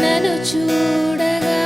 నన్ను చూడగా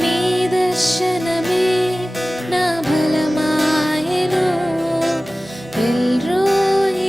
నీ దర్శనమే నా బలమాయను.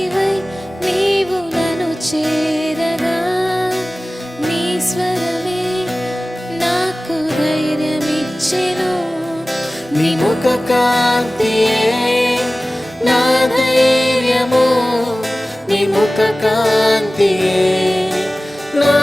ఇవై నీవు నన్ను చేరగా నీ స్వరమే నాకు ధైర్యమిచ్చెను. నిముఖ కాంతియే నా ముఖ కాంతియే నా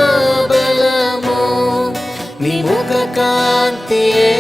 బలము నీ ముఖ కాంతియే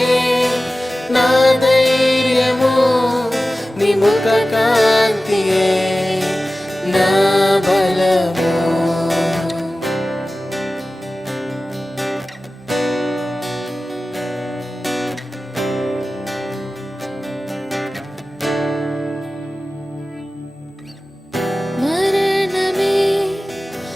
నా ధైర్యము నీ ముఖ కాంతియే నా బలము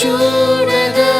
చూడగా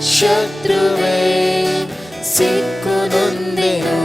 శత్రువే సిక్కునొందెను.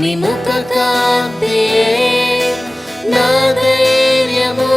నీ ముఖ కాంతియే నా ధైర్యము.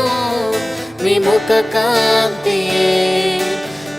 నీ ముఖ కాంతియే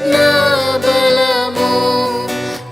నా బలము.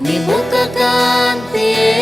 నీ ముఖ కాంతియే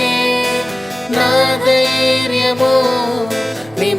నా ధైర్యము. నీ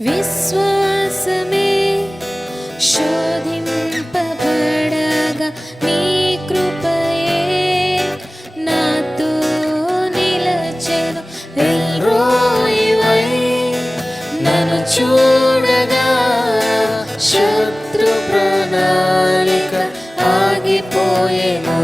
విశ్వాసమే శోధింపబడగా నీ కృపయే నాతో నిలచెను. ఎల్రోయివై నన్ను చూడగా శత్రు ప్రణాళిక ఆగిపోయేను.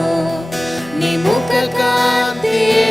నీ ముఖ కాంతియే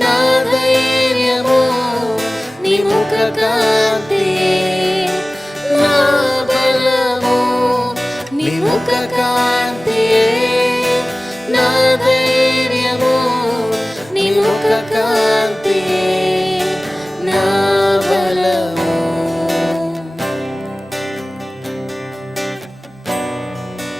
నా ధైర్యము నీ ముఖ